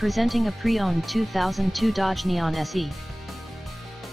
Presenting a pre-owned 2002 Dodge Neon SE.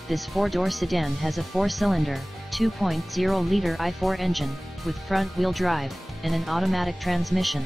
This four-door sedan has a four-cylinder, 2.0-liter i4 engine, with front-wheel drive, and an automatic transmission.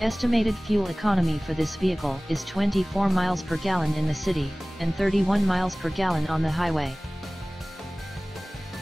Estimated fuel economy for this vehicle is 24 miles per gallon in the city, and 31 miles per gallon on the highway.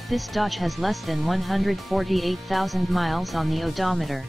This Dodge has less than 148,000 miles on the odometer.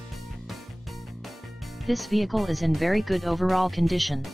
This vehicle is in very good overall condition.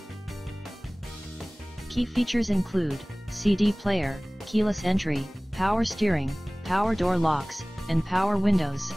Key features include, CD player, keyless entry, power steering, power door locks, and power windows.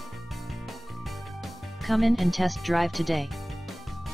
Come in and test drive today.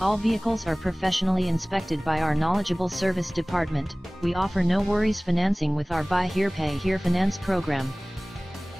All vehicles are professionally inspected by our knowledgeable service department, we offer no worries financing with our Buy Here Pay Here finance program.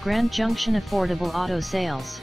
Grand Junction Affordable Auto Sales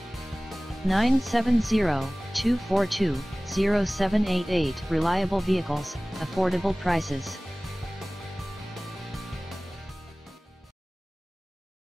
970-242-0788 Reliable vehicles, affordable prices